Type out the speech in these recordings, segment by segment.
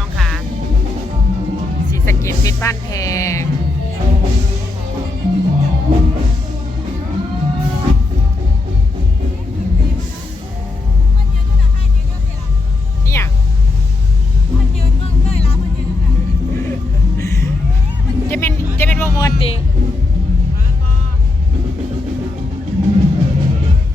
างกับพี่น้องค่ะ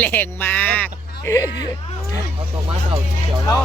แรงมาก เอาตัวมาเต่าเดี๋ยวเรา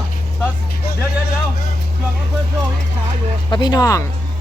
เดี๋ยวเดี๋ยวเดี๋ยวเครื่องเพื่อนโชว์ยิ่งช้าอยู่พ่อพี่น้อง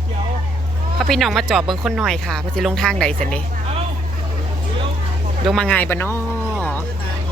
เดี๋ยวพ่อพี่น้องมาจอบเบิ่งคนหน่อยค่ะเพอสิลงทางใดสันเดลงมาไงบ่น้อเ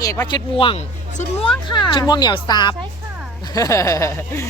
างเอกว่าชุดม่วงสุดม่วงค่ะชุดม่วงเหนียวซับ ใช่ค่ะ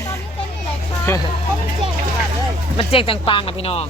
ตอนนี้เต้นอยู่ไหนคะต้นเจ็ดเลยมันเจียงจังปังนะพี่น้อง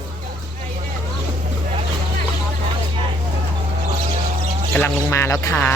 กำลังลงมาแล้วค่ะ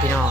พี่น้อง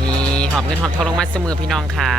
นี่หอมเงินหอมทองลงมาเสมอพี่น้องค่ะ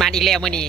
มาอีกแล้วมื่อนี้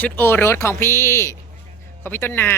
ชุดโอรสของพี่ ของพี่ต้นน้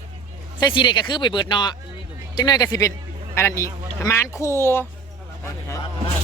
ำใส่สีเด็กก็คือไปเบิดเนาะจังเลยก็สิเป็น อันนั้นอีกหมานคู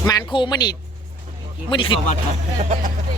หมานคูมื่อนี้มื่อนี้สิวัดครับ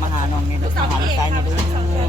มหาน้องเนี่ยมหาลูกไส้เนี่ยดื้อ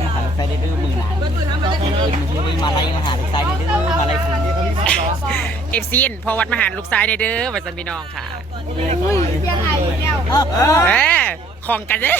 มหาลูกไส้ได้ดื้อมือหนามือมาไล่มหาลูกไส้เนี่ยดื้อมาไล่คุณเอฟซีนพอวัดมหารลูกซ้ายในเด้อวัดสันพี่น้องค่ะเพียงไอ้แก้วเออของกันเด้อ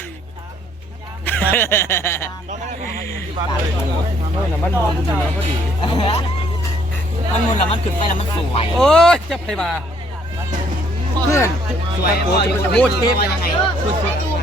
น้ำมันมันดีนะพอดีมันมุน แล้วมันขึ้นไปแล้วมันสวย โอ้ยจะไปมาเพื่อนสวยพออยู่โอ้เทปยังไงพูด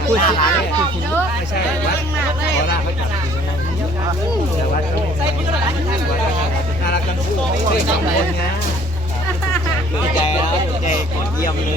พูดหาเยอะไม่ใช่มากเลยขอหน้าเขาจับแต่ว่าน่ารักกันคู่ไม่ต้องเลยนะดีใจแล้วดีใจกดเยี่ยมเลย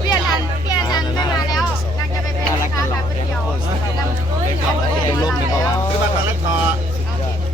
เปลี่ยนอันเปลี่ยนอันไม่มาแล้วนางจะไปเป็นค้าแบบก๋วยเตี๋ยวแล้วเอ้ยเอาเป็นลมเลยบอกว่าคือว่าทางเล็กคอ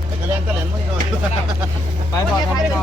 แต่กระเล่นกระเล่นไม่น้อย ไปพอทำไม่ได้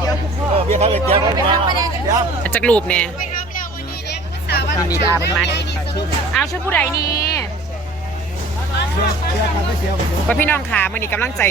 เออพี่เขาเป็นเจ๊เขาเป็นเดี๋ยวอันจากรูปเนี่ยไปทำแล้ววันนี้เนี่ยภาษาวันมันมีดาเป็นมันเอาชุดผู้ใดนี่พอพี่น้องค่ะมื่อนี้กำลังใจ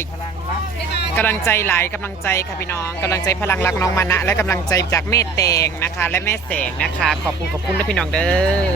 กำลังใจหลายกำลังใจค่ะพี่น้องกำลังใจพลังรักน้องมานะ และกำลังใจจากแม่แตงนะคะ และแม่แสงนะคะ ขอบคุณขอบคุณนะพี่น้องเด้อ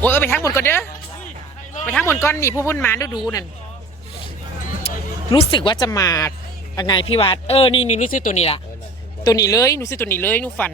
โอ้ยไปทั้งหมดก่อนเด้อไปทั้งหมดก่อนนี่ผู้พุ่นมาดูดูนั่น รู้สึกว่าจะมายังไงพี่วัดเออนี่นี่รู้สึกตัวนี้ละตัวนี้เลยรู้สึกตัวนี้เลยหนูฝัน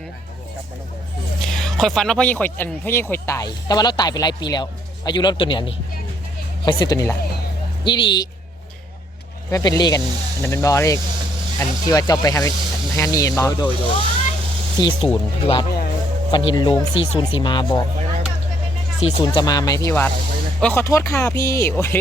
คอยฝันว่าพ่อยิ่งคอยอันพ่อยิ่งคอยตาย แต่ว่าเราตายไปหลายปีแล้ว อายุเราตัวเนี้ยนี่คอยซื้อตัวนี้ละยี่ดีไม่เป็นเลขกันอันนั้นเป็นบอเลขอันที่ว่าเจ้าไปทำให้อันนี่บอโดยโดยสี่ศูนย์พี่วัดฟันหินลงสี่ศูนย์สีมาบอกสี่ศูนย์จะมาไหมพี่วัดโอ้ยขอโทษค่ะพี่โอ้ย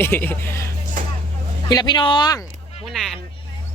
พี่ละพี่น้อง หัวหนาน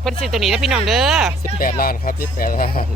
เพิ่นซื้อตัวนี้แล้วพี่น้องเด้อสิบแปดล้านครับสิบแปดล้าน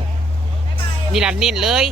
นี่ร้านเน้นเลย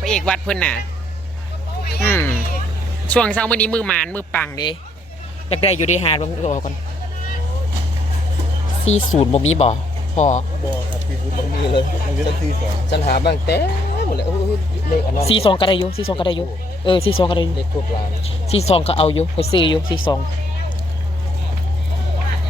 พระเอกวัดเพิ่นน่ะ อืมช่วงเช้ามื้อนี้มือหมานมือปังเด้อยากได้อยู่ได้หาลงตัวก่อนสี่ศูนย์บ่มีบ่พอบอครับพี่พูดตรงนี้เลยมันก็สี่สองฉันหาบ้างแต่หมดเลยโอ้ยเลขอันน้องสี่สองก็ได้อยู่สี่สองก็ได้อยู่เออสี่สองก็ได้อยู่เลขทั่วปลาสี่สองก็เอาอยู่ไปซื้ออยู่สี่สอง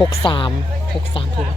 หกสามหกสามถูก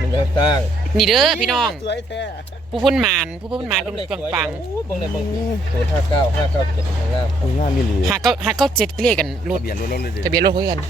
มันจะสร้างนี่เด้อพี่น้อง สวยแท้ผู้พุ่นหมานผู้พุ่นหมานตรงปังปังบางเลยบางศูนย์ห้าเก้าห้าเก้าเจ็ดข้างล่างงานมีหลีหาเก้าหาเก้าเจ็ดเรียกกันรถเบียนรถเราเลยดิทะเบียนรถเพื่อนกัน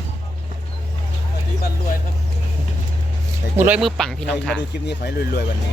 มือร้อยมือปังพี่น้องมาค่ะดูคลิปนี้ขอให้รวยๆวันนี้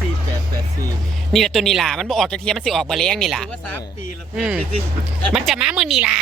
สี่แปดแปดสี่นี่แหละตัวนี้ล่ะมันบอออกจากเทียมันสิออกมาแรงนี่ล่ะว่าสามปีแล้วอืมมันจะมามือนี่ล่ะ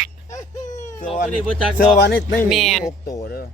เสื้อวันเสื้อวันนี้ไม่แมมีนหกตัวเด้อ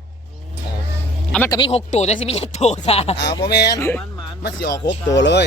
อะมันก็มีหกตัวแต่สิมีแค่ตัวซะอ้าวโมแมนมันมันมันสิออกหกตัวเลย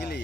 ยี่หลี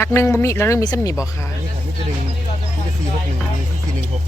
รักหนึงบ่มีรักหนึงมีซ้ำนี่บ่คะนี่ค่ะนี่จะหนึ่งนี่จะสี่หกหนึ่งนี่ที่สี่หนึ่งหก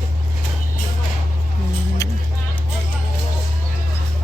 อืม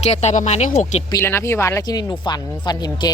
แกตายประมาณนี้หกเจ็ดปีแล้วนะพี่วัดแล้วที่นี่หนูฝันฝันเห็นแก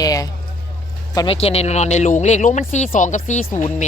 ฝันว่าแกในนอนในโรงเลขลูกมันสี่สองกับสี่ศูนย์แหม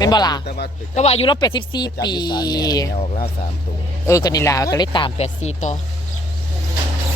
เป็นบ่ล่ะแต่ว่าแต่ว่าอายุเราแปดสิบสี่จับปีที่ศาลแม่ออกแล้วสามตัวเออกันนี่ลาก็เลยตามแปดสี่ต่อ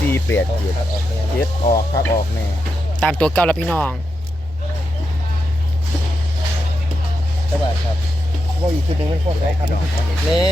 สี่แปดเจ็ดเจ็ดออกครับออกแน่ตามตัวเก่าแล้วพี่น้อง สบายครับว่าอีกคือหนึ่งไม่โคตรได้ครับแน่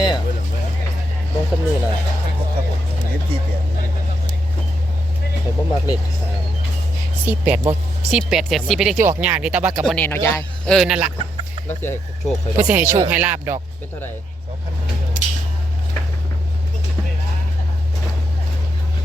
ลงสำนีน่ะครับผมไหนสี่แปดผมบ่มักเล็กสามสี่แปดบ่สี่แปดเสร็จสี่ไปได้ที่ออกยากดิแต่ว่ากับบ่แน่เนาะยาย เออนั่นล่ะ แล้วสิให้โชคใครเพื่อจะให้โชคให้ลาบดอก เป็นเท่าไหร่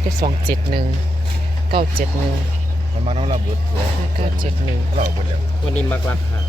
ก็สองเจ็ดหนึ่งเก้าเจ็ดหนึ่งมันมาน้องเราบุตรห้าเก้าเจ็ดหนึ่งเราบุตรแล้ววันนี้มักรักหา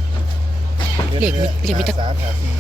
เลขมิเลขมิตรสามหาสี่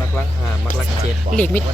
มักรักหามักรักเจ็ดเลขมิตร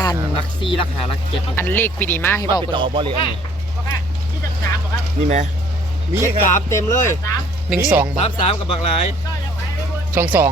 อันรักซี่รักหารักเจ็ดอันเลขปีดีมาให้มาเบาไปกันต่อบ่เลยอันนี้นี่ไหม มีสามเต็มเลยหนึ่งสองสามสามกับบักหลายสองสอง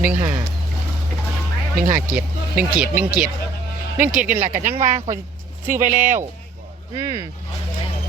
หนึ่งห้าหนึ่งห้าเกียรติหนึ่งเกียรติหนึ่งเกียรติหนึ่งเกียรติกันแหละกันยังว่าคอยซื้อไปแล้ว อืม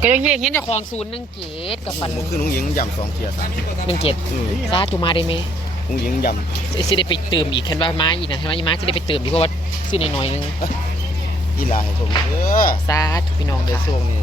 ก็ยังเฮียเห็นเจ้าของศูนย์หนึ่งเกียรติกับปันมันคือนุ้งหญิงยำสองเทียร์สามหนึ่งเกียรติอืมซาจูมาได้ไหมนุ้งหญิงยสิได้ไปเติมอีกแค่ว่ามาอีกนะแค่ว่าอีมาจะได้ไปเติมอีกเพราะว่าซื้อหน่อยๆนึงำอีหลาให้ชมเออซาทุกพี่น้องเดี๋ยวค่ะช่วงนี้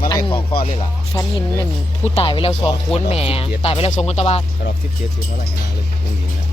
มาไล่ของข้อเลยล่ะฟันเห็นมันผู้ตายไปแล้วสองคนแหมตายไปแล้วสองคนแต่ว่ากระดอกสิบเจ็ดสิบเมื่อไหร่มาเลยนุ้งหญิงนะ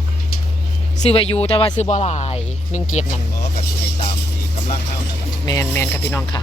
ซื้อไปอยู่แต่ว่าซื้อบ่หลายหนึ่งเกียรตินั่นหมอกับให้ตามที่กำลังเข้านั่นแหละแมนแมนครับพี่น้องค่ะ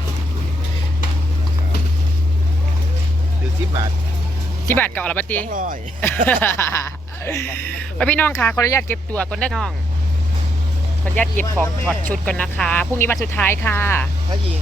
เดี๋ยวสิบบาทที่บาทเก่าละบัตสตีองร้อยไปพี่น้องค่ะขออนุญาตเก็บตัวก่อนได้อน้องขออนุญาตเก็บของถอดชุดก่อนนะคะพรุ่งนี้วันสุดท้ายค่ะพระยิง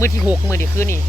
มือที่หกมือที่คืนนี่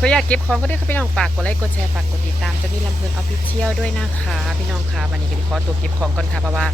ขออนุญาตเก็บของก็ได้ค่ะพี่น้องฝากกดไลค์กดแชร์ฝากกดติดตามจะมีลำเพลินออฟฟิเชียลด้วยนะคะ พี่น้องค่ะวันนี้ก็ขอตัวเก็บของก่อนค่ะเพราะว่า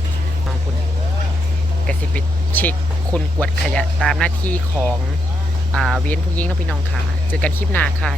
น้องคุณกสิไปเช็คคุณกวดขยะตามหน้าที่ของอเวียนผู้หญิงเนาะพี่น้องค่ะ เจอกันคลิปหน้าค่ะ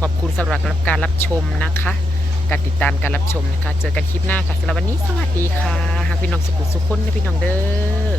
ขอบคุณสำหรับการรับชมนะคะการติดตามการรับชมนะคะ เจอกันคลิปหน้าค่ะสำหรับวันนี้สวัสดีค่ะ หากพี่น้องสุขุสุขคนนะพี่น้องเด้อ